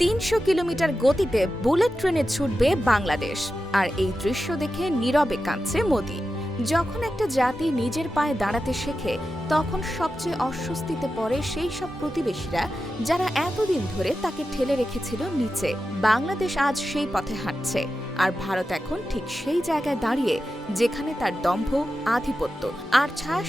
তিনশো কিলোমিটার গতিতে বুলেট ট্রেনে ছুটবে বাংলাদেশ। আর এই দৃশ্য দেখে নীরবে কাঁদছে মোদি। যখন একটা জাতি নিজের পায়ে দাঁড়াতে শেখে, তখন সবচেয়ে অস্বস্তিতে পড়ে সেই সব প্রতিবেশীরা যারা এতদিন ধরে তাকে ঠেলে রেখেছিল নিচে। বাংলাদেশ আজ সেই পথে হাঁটছে। আর ভারত এখন ঠিক সেই জায়গায় দাঁড়িয়ে যেখানে তার দম্ভ, আধিপত্য আর ছায়া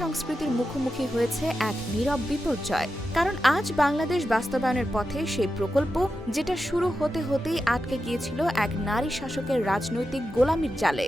সংস্কৃতির মুখোমুখি হয়েছে এক নীরব বিপর্যয়। কারণ আজ বাংলাদেশ বাস্তবায়নের পথে সেই প্রকল্প যেটা শুরু হতে হতেই আটকে গিয়েছিল এক নারী শাসকের রাজনৈতিক গোলামির জালে।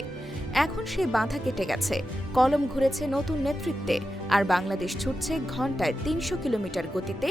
এখন সেই বাধা কেটে গেছে। কলম ঘুরেছে নতুন নেতৃত্বে আর বাংলাদেশ ছুটছে ঘন্টায় তিনশো কিলোমিটার গতিতে,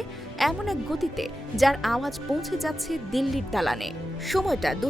এমন এক গতিতে যার আওয়াজ পৌঁছে যাচ্ছে দিল্লির দালানে। সময়টা দু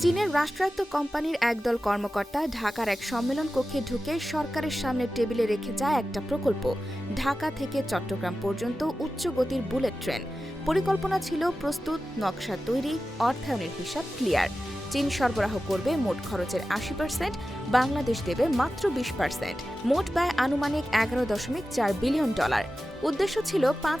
চীনের রাষ্ট্রায়ত্ত কোম্পানির একদল কর্মকর্তা ঢাকার এক সম্মেলন কক্ষে ঢুকে সরকারের সামনে টেবিলে রেখে যায় একটা প্রকল্প। ঢাকা থেকে চট্টগ্রাম পর্যন্ত উচ্চ গতির বুলেট ট্রেন। পরিকল্পনা ছিল প্রস্তুত, নকশা তৈরি, অর্থায়নের হিসাব ক্লিয়ার। চীন সরবরাহ করবে মোট খরচের আশি পার্সেন্ট বাংলাদেশ দেবে মাত্র বিশ পার্সেন্ট মোট ব্যয় আনুমানিক এগারো দশমিক চার বিলিয়ন ডলার। উদ্দেশ্য ছিল পাঁচ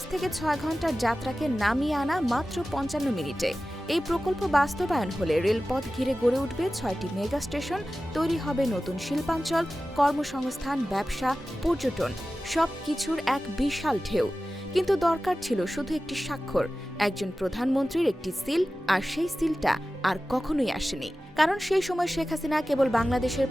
থেকে ছয় ঘণ্টার যাত্রাকে নামিয়ে আনা মাত্র পঞ্চান্ন মিনিটে। এই প্রকল্প বাস্তবায়ন হলে রেলপথ ঘিরে গড়ে উঠবে ছয়টি মেগা স্টেশন, তৈরি হবে নতুন শিল্পাঞ্চল, কর্মসংস্থান, ব্যবসা, পর্যটন সব কিছুর এক বিশাল ঢেউ। কিন্তু দরকার ছিল শুধু একটি স্বাক্ষর, একজন প্রধানমন্ত্রীর একটি সিল, আর সেই সিলটা আর কখনোই আসেনি। কারণ সেই সময় শেখ হাসিনা কেবল বাংলাদেশের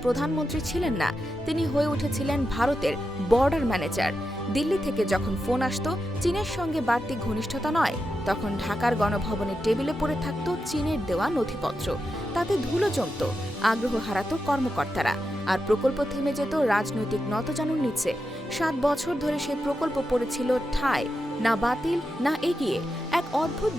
প্রধানমন্ত্রী ছিলেন না, তিনি হয়ে উঠেছিলেন ভারতের বর্ডার ম্যানেজার দিল্লি থেকে যখন ফোন আসত, চীনের সঙ্গে বাড়তি ঘনিষ্ঠতা নয়। তখন ঢাকার গণভবনের টেবিলে পড়ে থাকত চীনের দেওয়া নথিপত্র। তাতে ধুলো জমত, আগ্রহ হারাত কর্মকর্তারা। আর প্রকল্প থেমে যেত রাজনৈতিক নতজানুর নিচে। সাত বছর ধরে সেই প্রকল্প পড়েছিল ঠায়, না বাতিল, না এগিয়ে। এক অদ্ভুত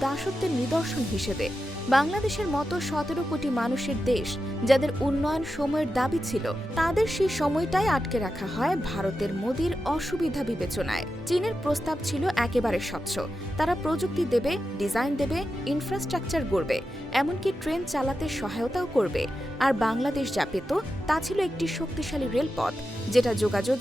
দাসত্বের নিদর্শন হিসেবে। বাংলাদেশের মতো সতেরো কোটি মানুষের দেশ যাদের উন্নয়ন সময়ের দাবি ছিল, তাদের সেই সময়টাই আটকে রাখা হয় ভারতের মোদির অসুবিধা বিবেচনায়। চীনের প্রস্তাব ছিল একেবারে স্বচ্ছ। তারা প্রযুক্তি দেবে, ডিজাইন দেবে ইনফ্রাস্ট্রাকচার গড়বে, এমনকি ট্রেন চালাতে সহায়তাও করবে। আর বাংলাদেশ যা পেত, তা ছিল একটি শক্তিশালী রেলপথ, যেটা যোগাযোগ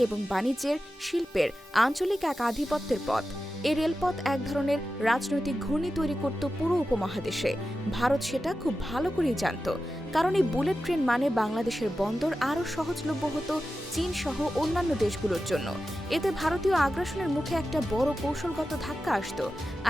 এবং বাণিজ্যের, শিল্পের, আঞ্চলিক এক আধিপত্যের পথ। এই রেলপথ এক ধরনের রাজনৈতিক ঘূর্ণি তৈরি করত পুরো উপমহাদেশে। ভারত সেটা খুব ভালো করেই জানত, কারণ এই বুলেট ট্রেন মানে বাংলাদেশের বন্দর আরও সহজলভ্য হতো চীন সহ অন্যান্য দেশগুলোর জন্য। এতে ভারতীয় আগ্রাসনের মুখে একটা বড় কৌশলগত ধাক্কা আসত,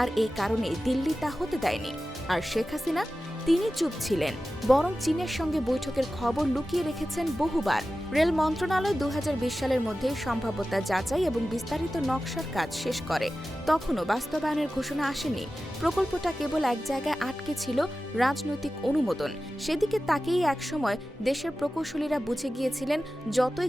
আর এই কারণে দিল্লি তা হতে দেয়নি। আর শেখ হাসিনা তিনি চুপ ছিলেন, বরং চীনের সঙ্গে বৈঠকের খবর লুকিয়ে রেখেছেন বহুবার। রেল মন্ত্রণালয় দু সালের মধ্যে সম্ভাব্যতা যাচাই এবং বিস্তারিত নকশার কাজ শেষ করে। তখনও বাস্তবায়নের ঘোষণা আসেনি। প্রকল্পটা কেবল এক জায়গায় আটকে ছিল রাজনৈতিক অনুমোদন। সেদিকে তাকেই একসময় দেশের প্রকৌশলীরা বুঝে গিয়েছিলেন, যতই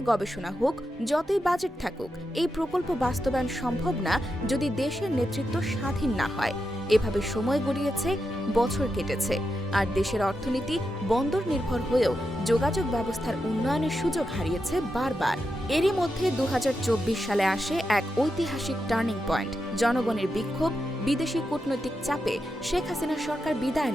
গবেষণা হোক, যতই বাজেট থাকুক, এই প্রকল্প বাস্তবায়ন সম্ভব না যদি দেশের নেতৃত্ব স্বাধীন না হয়। এভাবে সময় গড়িয়েছে, বছর কেটেছে। আর দেশের অর্থনীতি বন্দর নির্ভর হয়েও যোগাযোগ ব্যবস্থার উন্নয়নের সুযোগ হারিয়েছে বারবার। এরই মধ্যে দু হাজার চব্বিশ সালে আসে এক ঐতিহাসিক টার্নিং পয়েন্ট, জনগণের বিক্ষোভ বিদেশি কূটনৈতিক চাপে শেখ হাসিনা সরকার বিদায়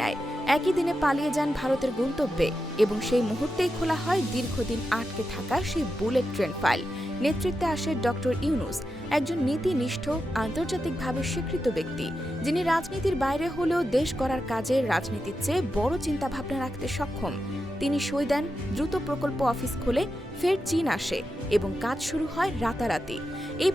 নেয়। একই দিনে পালিয়ে যান ভারতের গন্তব্যে এবং সেই মুহূর্তেই খোলা হয় দীর্ঘদিন আটকে থাকা সেই বুলেট ট্রেন ফাইল। নেতৃত্বে আসে ডক্টর ইউনুস, একজন নীতিনিষ্ঠ, আন্তর্জাতিকভাবে স্বীকৃত ব্যক্তি, যিনি রাজনীতির বাইরে হলেও দেশ গড়ার কাজে রাজনীতির চেয়ে বড় চিন্তাভাবনা রাখতে সক্ষম। তিনি সই দেন, দ্রুত প্রকল্প অফিস খুলে, ফের চীন আসে এবং কাজ শুরু হয় রাতারাতি। এই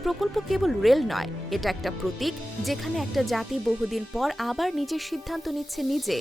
প্রকল্প কেবল রেল নয়, এটা একটা প্রতীক যেখানে একটা জাতি বহুদিন পর আবার নিজের সিদ্ধান্ত নিচ্ছে নিজে।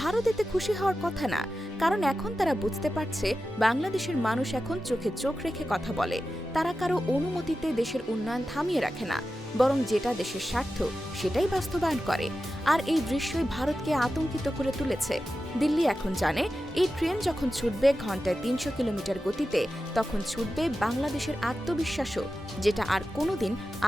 ভারত এতে খুশি হওয়ার কথা না, কারণ এখন তারা বুঝতে পারছে বাংলাদেশের মানুষ এখন চোখে চোখ রেখে কথা বলে। তারা কারও অনুমতিতে দেশের উন্নয়ন থামিয়ে রাখে না, বরং যেটা দেশের স্বার্থ, সেটাই বাস্তবায়ন করে। আর এই দৃশ্যই ভারতকে আতঙ্কিত করে তুলেছে। দিল্লি এখন জানে এই ট্রেন যখন ছুটবে ঘন্টায় তিনশো কিলোমিটার গতিতে, তখন ছুটবে বাংলাদেশের আত্মবিশ্বাসও, যেটা আর কোনোদিন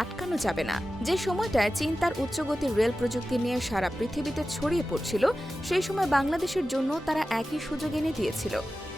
আটকানো যাবে না। যে সময়টায় চীন তার উচ্চগতির রেল প্রযুক্তি নিয়ে সারা পৃথিবীতে ছড়িয়ে পড়ছিল, সেই সময় বাংলাদেশের জন্য তারা একই সুযোগ এনে দিয়েছিল।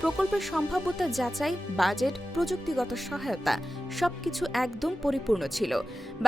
প্রকল্পের সম্ভাব্যতা যাচাই, বাজেট, প্রযুক্তিগত সহায়তা সবকিছু একদম পরিপূর্ণ ছিল।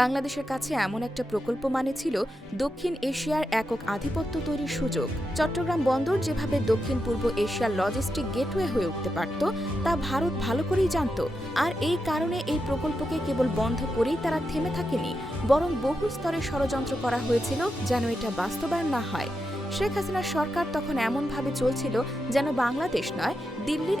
বাংলাদেশের কাছে এমন একটা প্রকল্প মানে ছিল দক্ষিণ এশিয়ার একক আধিপত্য তৈরির সুযোগ। চট্টগ্রাম বন্দর যেভাবে দক্ষিণ পূর্ব এশিয়ার লজিস্টিক গেটওয়ে হয়ে উঠতে পারত, তা ভারত ভালো করেই জানত। আর এই কারণে এই প্রকল্পকে কেবল বন্ধ করেই তারা থেমে থাকেনি, বরং বহু স্তরে ষড়যন্ত্র করা হয়েছিল যেন এটা বাস্তবায়ন না হয়। শেখ হাসিনার সরকার তখন এমনভাবে চলছিল যেন বাংলাদেশ নয়, দিল্লির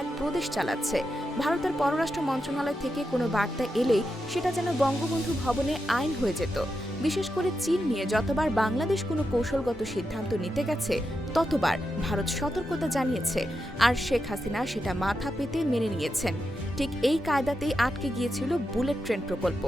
এক প্রদেশ চালাচ্ছে। ভারতের পররাষ্ট্র মন্ত্রণালয় থেকে কোনো বার্তা এলেই সেটা যেন বঙ্গবন্ধু ভবনে আইন হয়ে যেত। বিশেষ করে চীন নিয়ে যতবার বাংলাদেশ কোনো কৌশলগত সিদ্ধান্ত নিতে গেছে, ততবার ভারত সতর্কতা জানিয়েছে আর শেখ হাসিনা সেটা মাথা পেতে মেনে নিয়েছেন। ঠিক এই কায়দাতেই আটকে গিয়েছিল বুলেট ট্রেন প্রকল্প।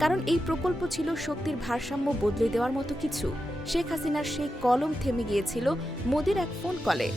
কারণ এই প্রকল্প ছিল শক্তির ভারসাম্য বদলে দেওয়ার মতো কিছু। শেখ হাসিনার সেই কলম থেমে গিয়েছিল মোদির এক ফোন কলে।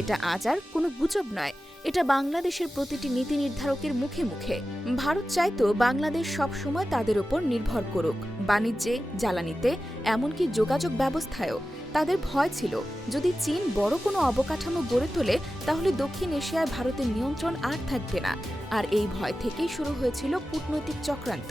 এটা আজ আর কোনো গুজব নয়, এটা বাংলাদেশের প্রতিটি নীতি নির্ধারকের মুখে মুখে। ভারত চাইতো বাংলাদেশ সব সময় তাদের ওপর নির্ভর করুক, বাণিজ্যে, জ্বালানিতে, এমনকি যোগাযোগ ব্যবস্থায়ও। তাদের ভয় ছিল। যদি চীন বড় কোনো অবকাঠামো গড়ে তোলে, তাহলে দক্ষিণ এশিয়ায় ভারতের নিয়ন্ত্রণ আর থাকবে না। আর এই ভয় থেকেই শুরু হয়েছিল কূটনৈতিক চক্রান্ত।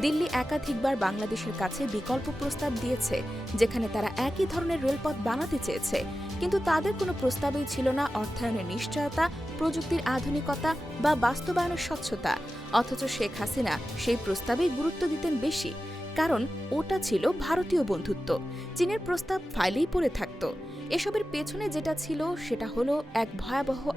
দিল্লি একাধিকবার বাংলাদেশের কাছে বিকল্প প্রস্তাব দিয়েছে, যেখানে তারা একই ধরনের রেলপথ বানাতে চেয়েছে। কিন্তু তাদের কোনো প্রস্তাবেই ছিল না অর্থায়নের নিশ্চয়তা, প্রযুক্তির আধুনিকতা বা বাস্তবায়নের স্বচ্ছতা। অথচ শেখ হাসিনা সেই প্রস্তাবেই গুরুত্ব দিতেন বেশি। কারণ ওটা ছিল ভারতীয় বন্ধুত্ব। চীনের প্রস্তাব ফাইলেই পড়ে থাকত। এসবের পেছনে যেটা ছিল সেটা হলো এক ভয়াবহ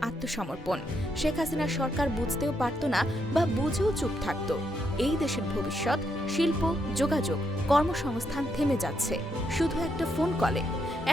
আত্মসমর্পণ। শেখ হাসিনার সরকার বুঝতেও পারত না বা বুঝেও চুপ থাকত। এই দেশের ভবিষ্যৎ, শিল্প, যোগাযোগ, কর্মসংস্থান থেমে যাচ্ছে। শুধু একটা ফোন কলে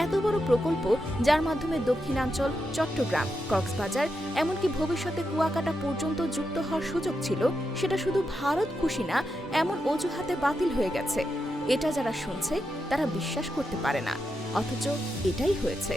এত বড় প্রকল্প যার মাধ্যমে দক্ষিণাঞ্চল, চট্টগ্রাম, কক্সবাজার, এমনকি ভবিষ্যতে কুয়াকাটা পর্যন্ত যুক্ত হওয়ার সুযোগ ছিল, সেটা শুধু ভারত খুশি না, এমন অজুহাতে বাতিল হয়ে গেছে। এটা যারা শুনছে, তারা বিশ্বাস করতে পারে না। অথচ এটাই হয়েছে।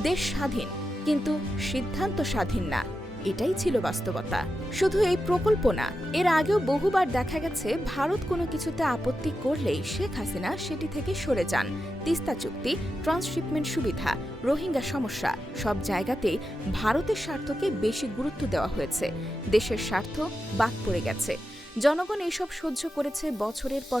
দেশ স্বাধীন, কিন্তু সিদ্ধান্ত স্বাধীন না। এটাই ছিল বাস্তবতা। শুধু এই প্রকল্প না, এর আগেও বহুবার দেখা গেছে ভারত কোনো কিছুতে আপত্তি করলেই শেখ হাসিনা সেটি থেকে সরে যান। তিস্তা চুক্তি, ট্রান্সশিপমেন্ট সুবিধা, রোহিঙ্গা সমস্যা, সব জায়গাতেই ভারতের স্বার্থকে বেশি গুরুত্ব দেওয়া হয়েছে। দেশের স্বার্থ বাদ পড়ে গেছে। জনগণ এসব সহ্য করেছে বছরের পর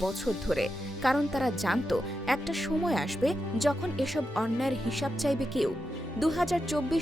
বছর ধরে, কারণ তারা জানত একটা সময় আসবে যখন এসব অন্যায়ের হিসাব চাইবে কেউ। দু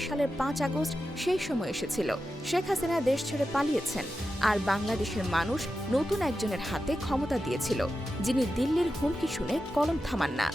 সালের পাঁচ আগস্ট সেই সময় এসেছিল। শেখ হাসিনা দেশ ছেড়ে পালিয়েছেন, আর বাংলাদেশের মানুষ নতুন একজনের হাতে ক্ষমতা দিয়েছিল, যিনি দিল্লির হুমকি শুনে কলম থামান না।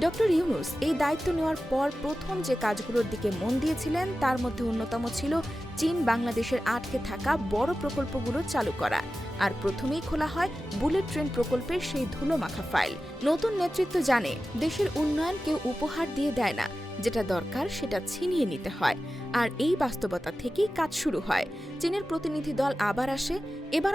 ডক্টর ইউনুস এই দায়িত্ব নেওয়ার পর প্রথম যে কাজগুলোর দিকে মন দিয়েছিলেন, তার মধ্যে অন্যতম ছিল চীন বাংলাদেশের আটকে থাকা বড় প্রকল্পগুলো চালু করা। আর প্রথমেই খোলা হয় বুলেট ট্রেন প্রকল্পের সেই ধুলো মাখা ফাইল। নতুন নেতৃত্ব জানে, দেশের উন্নয়ন কেউ উপহার দিয়ে দেয় না। যেটা দরকার সেটা ছিনিয়ে নিতে হয়। আর এই বাস্তবতা থেকেই কাজ শুরু হয়। চীনের প্রতিনিধি দল আবার আসে। এবার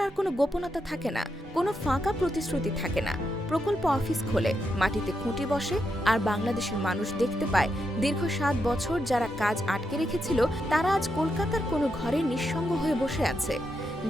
আর কোনো গোপনতা থাকে না। কোনো ফাঁকা প্রতিশ্রুতি থাকে না। প্রকল্প অফিস খোলে, মাটিতে খুঁটি বসে, আর বাংলাদেশের মানুষ দেখতে পায়, দীর্ঘ সাত বছর যারা কাজ আটকে রেখেছিল, তারা আজ কলকাতার কোনো ঘরে নিঃসঙ্গ হয়ে বসে আছে।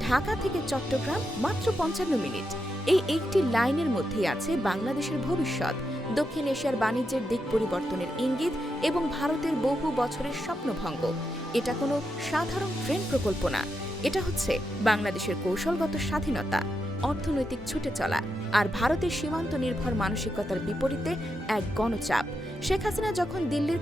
ঢাকা থেকে চট্টগ্রাম মাত্র পঞ্চান্ন মিনিট। এই একটি লাইনের মধ্যেই আছে বাংলাদেশের ভবিষ্যৎ। দক্ষিণ এশিয়ার বাণিজ্যের দিক পরিবর্তনের ইঙ্গিত এবং ভারতের বহু বছরের স্বপ্নভঙ্গ। এটা কোনো সাধারণ ট্রেন প্রকল্প না। এটা হচ্ছে বাংলাদেশের কৌশলগত স্বাধীনতা, অর্থনৈতিক ছুটে চলা আর ভারতের সীমান্ত নির্ভর মানসিকতার বিপরীতে এক গণচাপ। শেখ হাসিনা যখন দিল্লির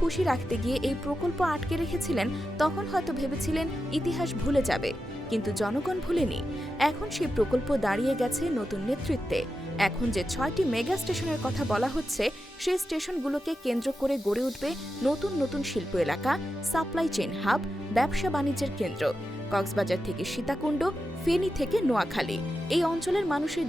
খুশি রাখতে গিয়ে এই প্রকল্প আটকে রেখেছিলেন, তখন হয়তো ভেবেছিলেন ইতিহাস ভুলে যাবে। কিন্তু জনগণ ভুলেনি। এখন সেই প্রকল্প দাঁড়িয়ে গেছে নতুন নেতৃত্বে। এখন যে ছয়টি মেগা স্টেশনের কথা বলা হচ্ছে, সেই স্টেশনগুলোকে কেন্দ্র করে গড়ে উঠবে নতুন নতুন শিল্প এলাকা, সাপ্লাই চেইন হাব, ব্যবসা বাণিজ্যের কেন্দ্র। কক্সবাজার থেকে সীতাকুণ্ড, ফেনী থেকে নোয়াখালী। এই অঞ্চলের মানুষের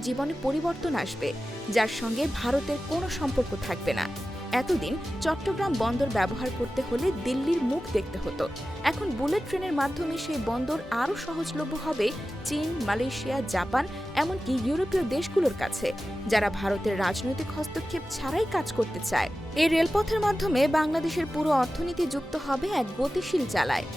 জীবনে পরিবর্তন আসবে, যার সঙ্গে ভারতের কোনো সম্পর্ক থাকবে না। এতদিন চট্টগ্রাম বন্দর ব্যবহার করতে হলে দিল্লির মুখ দেখতে হতো। এখন বুলেট ট্রেনের মাধ্যমে সেই বন্দর আরও সহজলভ্য হবে চীন, মালয়েশিয়া, জাপান, এমনকি ইউরোপীয় দেশগুলোর কাছে, যারা ভারতের রাজনৈতিক হস্তক্ষেপ ছাড়াই কাজ করতে চায়। এই রেলপথের মাধ্যমে বাংলাদেশের পুরো অর্থনীতি যুক্ত হবে এক গতিশীল চালায়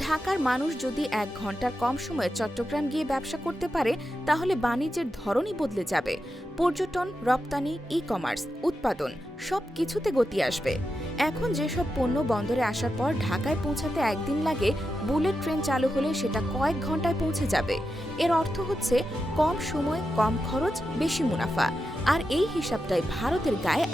ঢাকার মানুষ যদি এক ঘণ্টার কম সময়ে চট্টগ্রাম গিয়ে ব্যবসা করতে পারে, তাহলে বাণিজ্যের ধরনই বদলে যাবে। পর্যটন, রপ্তানি ই কমার্স উৎপাদন সব কিছুতে গতি আসবে। এখন যেসব পণ্য বন্দরে আসার পর ঢাকায় পৌঁছাতে একদিন লাগে, বুলেট ট্রেন চালু হলে সেটা কয়েক ঘন্টায় পৌঁছে যাবে। এর অর্থ হচ্ছে কম সময়, কম খরচ, বেশি মুনাফা। আর এই হিসাবটাই ভারতের গায়ে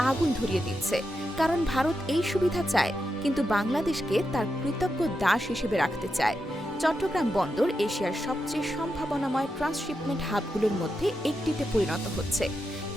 আগুন ধরিয়ে দিচ্ছে। কারণ ভারত এই সুবিধা চায়, কিন্তু বাংলাদেশকে তার কৃতজ্ঞ দাস হিসেবে রাখতে চায়। চট্টগ্রাম বন্দর এশিয়ার সবচেয়ে সম্ভাবনাময় ট্রান্সশিপমেন্ট হাবগুলোর মধ্যে একটিতে পরিণত হচ্ছে।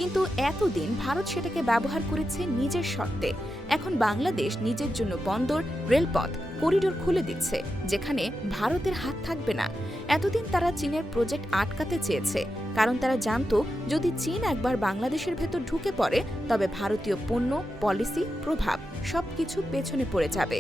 কিন্তু এতদিন ভারত সেটাকে ব্যবহার করেছে নিজের শর্তে। এখন বাংলাদেশ নিজের জন্য বন্দর, রেলপথ, করিডোর খুলে দিচ্ছে, যেখানে ভারতের হাত থাকবে না। এতদিন তারা চীনের প্রজেক্ট আটকাতে চেয়েছে, কারণ তারা জানতো যদি চীন একবার বাংলাদেশের ভেতর ঢুকে পড়ে, তবে ভারতীয় পণ্য, পলিসি, প্রভাব সবকিছু পেছনে পড়ে যাবে।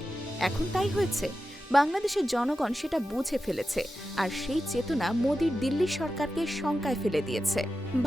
এখন তাই হয়েছে। বাংলাদেশের জনগণ সেটা বুঝে ফেলেছে আর সেই চেতনা মোদীর দিল্লি সরকারকে শঙ্কায় ফেলে দিয়েছে।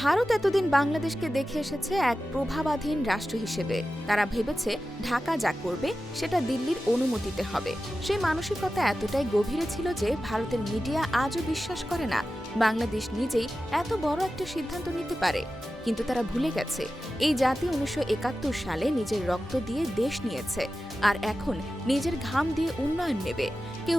ভারত এতদিন বাংলাদেশকে দেখে এসেছে এক প্রভাবাধীন রাষ্ট্র হিসেবে। তারা ভেবেছে ঢাকা যা করবে সেটা দিল্লির অনুমতিতে হবে। সেই মানসিকতা এতটাই গভীরে ছিল যে ভারতের মিডিয়া আজও বিশ্বাস করে না বাংলাদেশ নিজেই এত বড় একটা সিদ্ধান্ত নিতে পারে। কিন্তু তারা ভুলে গেছে। এই জাতি উনিশশো একাত্তর সালে নিজের রক্ত দিয়ে দেশ নিয়েছে আর এখন নিজের ঘাম দিয়ে উন্নয়ন নেবে। কেউ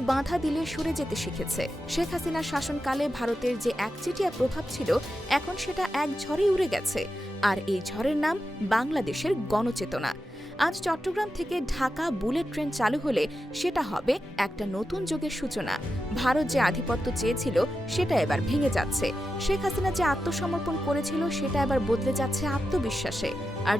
বাধা দিলে সরে যেতে শিখেছে। শেখ হাসিনার শাসনকালে ভারতের যে একচেটিয়া প্রভাব ছিল, এখন সেটা এক ঝড়ে উড়ে গেছে। আর এই ঝড়ের নাম বাংলাদেশের গণচেতনা। আজ চট্টগ্রাম থেকে ঢাকা বুলেট ট্রেন চালু হলে সেটা হবে একটা নতুন যুগের সূচনা। ভারত যে আধিপত্য চেয়েছিল, সেটা এবার ভেঙে যাচ্ছে। শেখ হাসিনা যে আত্মসমর্পণ করেছিল, সেটা এবার বদলে যাচ্ছে আত্মবিশ্বাসে। আর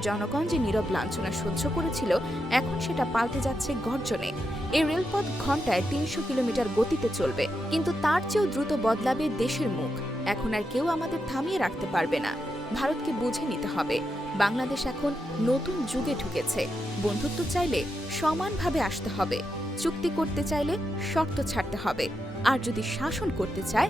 জনগণ যে নীরব লাঞ্ছনা সহ্য করেছিল, এখন সেটা পাল্টে যাচ্ছে গর্জনে। এই রেলপথ ঘন্টায় তিনশো কিলোমিটার গতিতে চলবে, কিন্তু তার চেয়েও দ্রুত বদলাবে দেশের মুখ। এখন আর কেউ আমাদের থামিয়ে রাখতে পারবে না। ভারতকে বুঝে নিতে হবে। বাংলাদেশ এখন নতুন যুগে ঢুকেছে। বন্ধুত্ব চাইলে সমানভাবে আসতে হবে। চুক্তি করতে চাইলে শর্ত ছাড়তে হবে। আর যদি শাসন করতে চায়,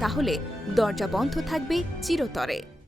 তাহলে দরজা বন্ধ থাকবে চিরতরে।